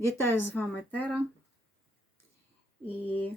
Вітаю з вами Тера і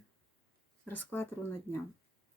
розклад руна дня.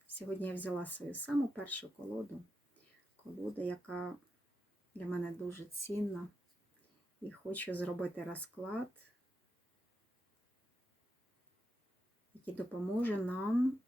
Сьогодні я взяла свою саму першу колоду, колоду, яка для мене дуже цінна. І хочу зробити розклад, який допоможе нам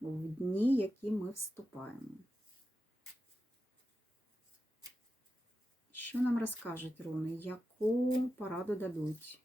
в дні, які ми вступаємо. Що нам розкажуть руни? Яку пораду дадуть?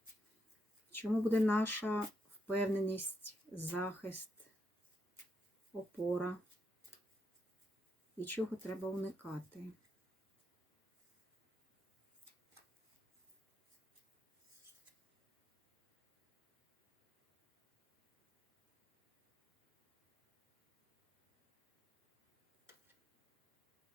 Чому буде наша впевненість, захист, опора? І чого треба уникати?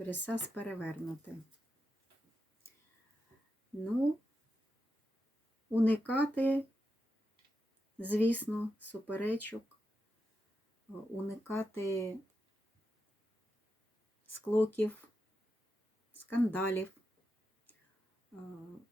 Торісас перевернути. Ну, уникати, звісно, суперечок, уникати склоків, скандалів, е,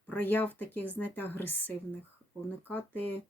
прояв таких, знаєте, агресивних, уникати е,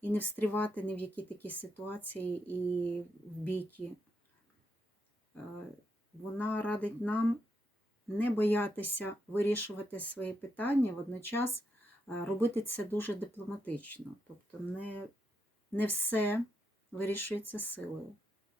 і не встрівати ні в які такі ситуації і в бійки. Вона радить нам не боятися вирішувати свої питання, водночас е, робити це дуже дипломатично. Тобто не, не все вирішується силою.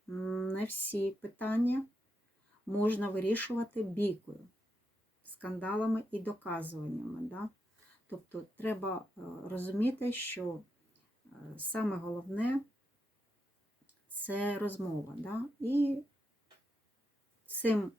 Не всі питання можна вирішувати бійкою, скандалами і доказуваннями. Да? Тобто треба е, розуміти, що е, саме головне це розмова. Да? І цим,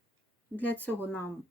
для цього нам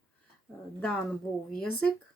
е, дан був язик,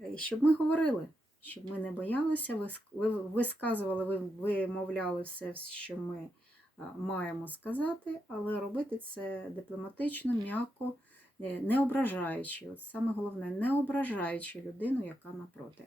е, щоб ми говорили, щоб ми не боялися, висказували, вимовляли все, що ми е, маємо сказати, але робити це дипломатично, м'яко, не ображаючи. От саме головне, не ображаючи людину, яка напроти.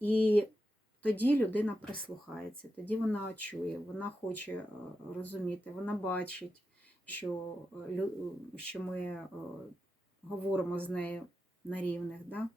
І тоді людина прислухається, тоді вона чує, вона хоче розуміти, вона бачить що, е, що ми е, говоримо з нею на рівних. Да?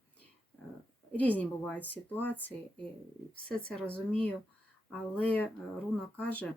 Е, Різні бувають ситуації, і все це розумію, але е, Руна каже,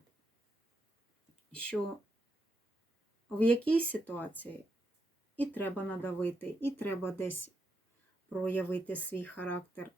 що в якій ситуації і треба надавити, і треба десь проявити свій характер,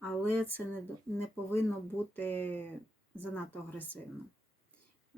але це не, не повинно бути занадто агресивно.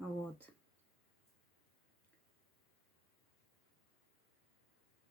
От.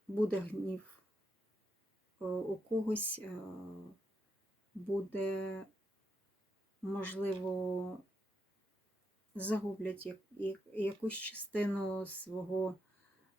Буде гнів, е, у когось е, буде, можливо, загублять як- як- якусь частину свого,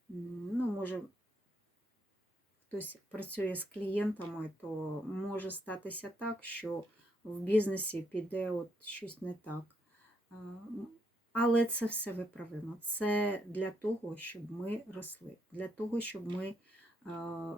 ну, може, хтось працює з клієнтами, то може статися так, що в бізнесі піде от щось не так. Але це все виправимо. Це для того, щоб ми росли, для того, щоб ми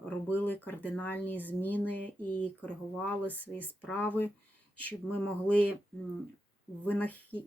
робили кардинальні зміни і коригували свої справи, щоб ми могли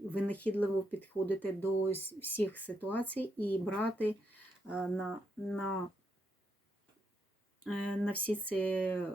винахідливо підходити до всіх ситуацій і брати на, на, е, на всі ці е,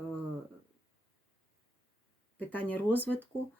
питання розвитку,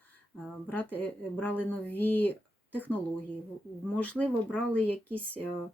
брати, е, брали нові технології, можливо, брали якісь е, е,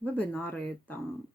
вебінари, там,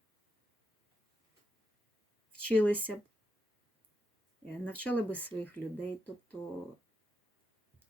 вчилися б, е, навчали би своїх людей. Тобто,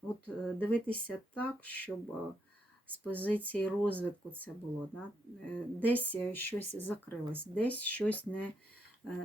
от дивитися так, щоб з позиції розвитку це було. Да? Десь щось закрилось, десь щось не,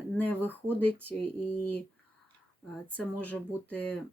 не виходить, і це може бути.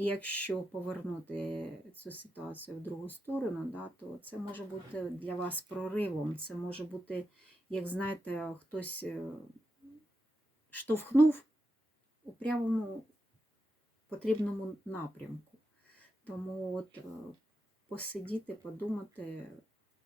І якщо повернути цю ситуацію в другу сторону, да, то це може бути для вас проривом. Це може бути, як знаєте, хтось е, штовхнув у прямому потрібному напрямку. Тому от е, посидіти, подумати,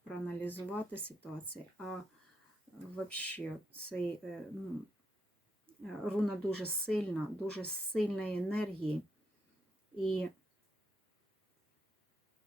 проаналізувати ситуацію. А взагалі цей е, ну, руна дуже сильна, дуже сильної енергії. І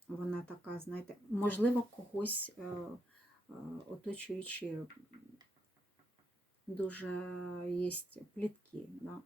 вона така, знаєте, можливо, когось е, е, оточуючи дуже є плітки да,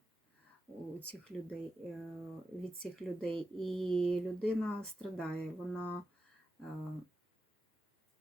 у цих людей, е, від цих людей. І людина страдає, вона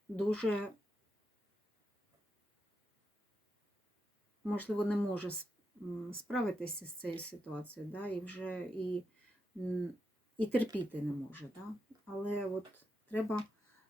дуже, можливо, не може справитися з цією ситуацією, да, і вже і, і терпіти не може. Да? Але от треба,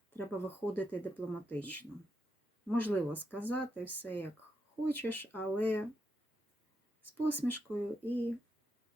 треба виходити дипломатично. Можливо сказати все як хочеш, але з посмішкою і,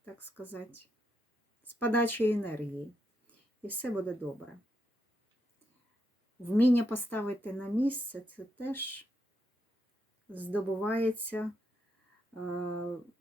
так сказати, з подачею енергії. І все буде добре. Вміння поставити на місце це теж здобувається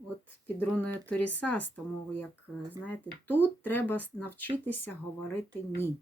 от під руною Торісас, тому як, е, знаєте, тут треба навчитися говорити ні.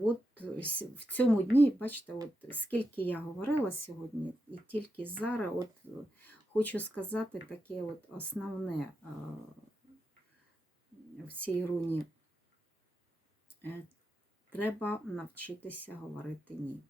От в цьому дні, бачите, от скільки я говорила сьогодні, і тільки зараз от е, хочу сказати таке от основне е, в цій руні. Е, Треба навчитися говорити ні.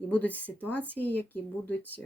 І будуть ситуації, які будуть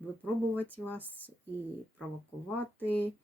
випробувати вас і провокувати,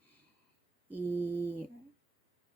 і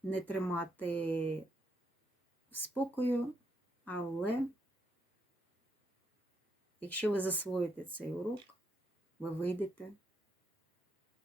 не тримати в спокою, але якщо ви засвоїте цей урок, ви вийдете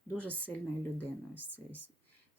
дуже сильною людиною з цієї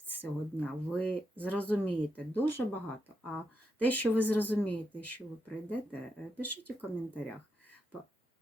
цього дня. Ви зрозумієте дуже багато, а те, що ви зрозумієте, що ви прийдете, е, пишіть у коментарях.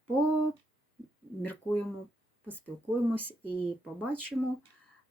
Поміркуємо, поспілкуємось і побачимо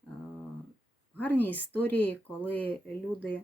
е, гарні історії, коли люди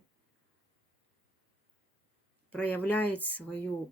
проявляють свою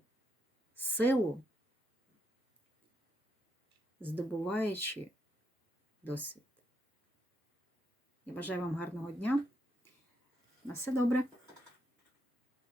силу, здобуваючи досвід. Я бажаю вам гарного дня. На все добре.